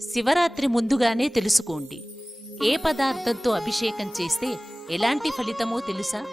శివరాత్రి ముందుగానే తెలుసుకోండి. ఏ పదార్థంతో అభిషేకం చేస్తే ఎలాంటి ఫలితమో తెలుసా?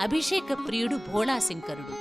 అభిషేక ప్రియుడు భోళాశంకరుడు.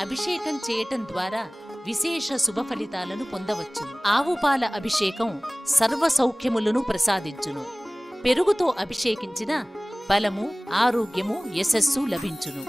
అభిషేకం చేయటం ద్వారా విశేష శుభ ఫలితాలను పొందవచ్చును ఆవు పాల అభిషేకం సర్వ సౌఖ్యములను ప్రసాదించును. పెరుగుతో అభిషేకించిన బలము ఆరోగ్యము యశస్సు లభించును.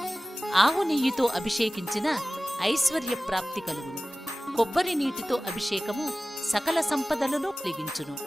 ఆవు నెయ్యితో అభిషేకించిన ఐశ్వర్య ప్రాప్తి కలుగును. కొబ్బరి నీటితో అభిషేకము సకల సంపదలను కలిగించును.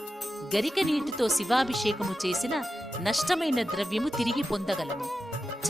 గరిక నీటితో శివాభిషేకము చేసిన నష్టమైన ద్రవ్యము తిరిగి పొందగలము.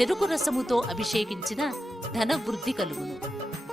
చెరుకు రసముతో అభిషేకించిన ధనవృద్ధి కలుగును.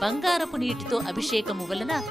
బంగారపు నీటితో అభిషేకము వలన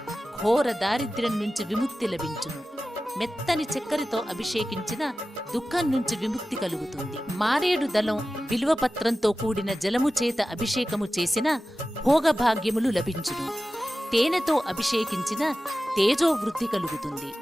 ఘోర దారిద్ర్యం నుంచి విముక్తి లభించును. మెత్తని చక్కెరతో అభిషేకించిన దుఃఖం నుంచి విముక్తి కలుగుతుంది. మారేడు దళం విలువపత్రంతో కూడిన జలము చేత అభిషేకము చేసిన భోగభాగ్యములు లభించును. తేనెతో అభిషేకించిన తేజోవృద్ధి కలుగుతుంది.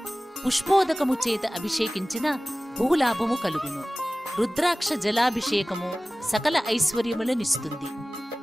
పుష్పోదకము చేత అభిషేకించిన భూలాభము కలుగును. రుద్రాక్ష జలాభిషేకము సకల ఐశ్వర్యములనిస్తుంది.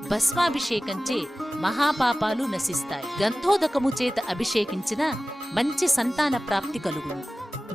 భస్మాభిషేకంచే మహాపాపాలు నశిస్తాయి. గంధోదకము చేత అభిషేకించిన మంచి సంతాన ప్రాప్తి కలుగును.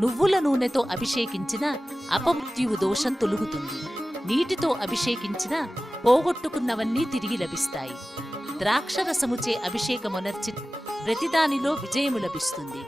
నువ్వుల నూనెతో అభిషేకించిన అపమృత్యువు దోషం తొలుగుతుంది. నీటితో అభిషేకించిన పోగొట్టుకున్నవన్నీ తిరిగి లభిస్తాయి. ద్రాక్షరసముచే అభిషేకమునర్చి ప్రతిదానిలో విజయము లభిస్తుంది.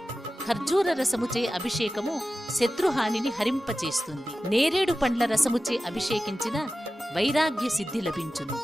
ఖర్జూర రసముచే అభిషేకము శత్రుహానిని హరింపచేస్తుంది. నేరేడు పండ్ల రసముచే అభిషేకించిన వైరాగ్య సిద్ధి లభించును.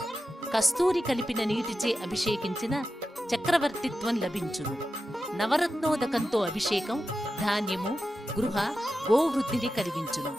కస్తూరి కలిపిన నీటిచే అభిషేకించిన చక్రవర్తిత్వం లభించును. నవరత్నోదకంతో అభిషేకం ధాన్యము గృహ గోవృద్ధిని కలిగించును.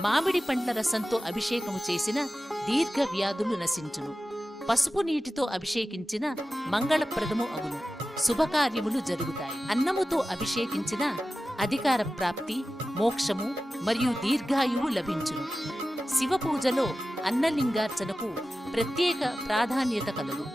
మామిడి పండ్ల రసంతో అభిషేకము చేసిన దీర్ఘ వ్యాధులు నశించును. పసుపు నీటితో అభిషేకించిన మంగళప్రదము అగును. శుభకార్యములు జరుగుతాయి. అన్నముతో అభిషేకించిన అధికార ప్రాప్తి మోక్షము మరియు దీర్ఘాయువు లభించును. శివ పూజలో అన్నలింగార్చనకు ప్రత్యేక ప్రాధాన్యత కలదు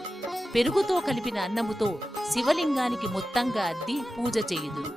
పెరుగుతో కలిపిన అన్నముతో శివలింగానికి మొత్తంగా అద్ది పూజ చేయుదురు.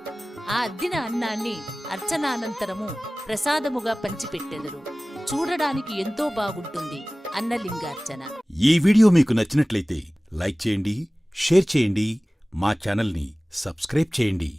ఆ అద్దిన అన్నాన్ని అర్చనానంతరము ప్రసాదముగా పంచిపెట్టెదరు. చూడడానికి ఎంతో బాగుంటుంది. అన్నలింగార్చన. ఈ వీడియో మీకు నచ్చినట్లయితే లైక్ చేయండి షేర్ చేయండి మా ఛానల్ని సబ్స్క్రైబ్ చేయండి.